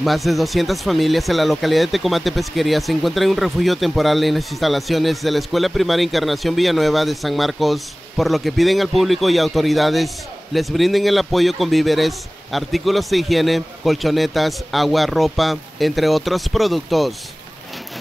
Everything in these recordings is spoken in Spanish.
Más de 200 familias en la localidad de Tecomate Pesquería se encuentran en un refugio temporal en las instalaciones de la Escuela Primaria Encarnación Villanueva de San Marcos, por lo que piden al público y autoridades les brinden el apoyo con víveres, artículos de higiene, colchonetas, agua, ropa, entre otros productos.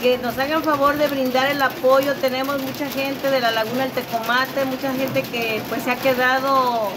Que nos hagan favor de brindar el apoyo. Tenemos mucha gente de la Laguna del Tecomate, mucha gente que pues se ha quedado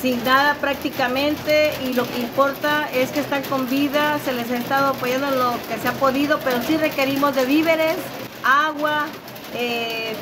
sin nada prácticamente y lo que importa es que están con vida, se les ha estado apoyando lo que se ha podido, pero sí requerimos de víveres, agua, eh,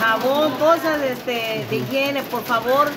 jabón, cosas este, de higiene, por favor,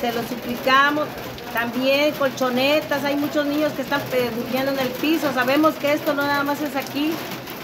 se lo suplicamos. También colchonetas, hay muchos niños que están eh, en el piso, sabemos que esto no nada más es aquí,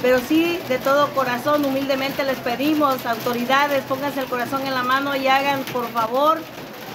pero sí de todo corazón, humildemente les pedimos, autoridades, pónganse el corazón en la mano y hagan por favor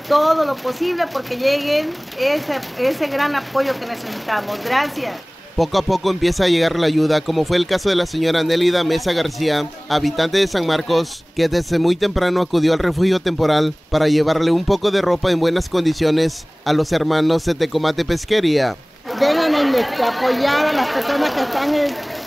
todo lo posible porque lleguen ese, ese gran apoyo que necesitamos. Gracias. Poco a poco empieza a llegar la ayuda, como fue el caso de la señora Nélida Mesa García, habitante de San Marcos, que desde muy temprano acudió al refugio temporal para llevarle un poco de ropa en buenas condiciones a los hermanos de Tecomate Pesquería. Vengan a apoyar a las personas que están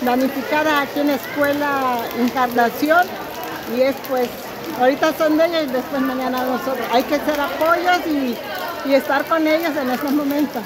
damnificadas aquí en la escuela Encarnación y es pues Ahorita son de ellas y después mañana nosotros. Hay que hacer apoyos y, estar con ellas en estos momentos.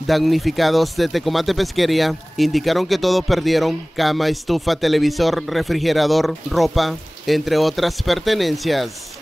Damnificados de Tecomate Pesquería indicaron que todo perdieron, cama, estufa, televisor, refrigerador, ropa, entre otras pertenencias.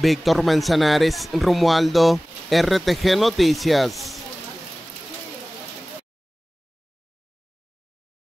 Víctor Manzanares, Romualdo, RTG Noticias.